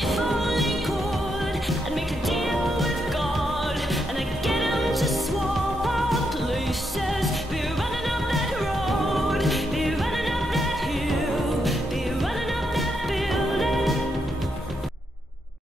falling cold. I'd make a deal.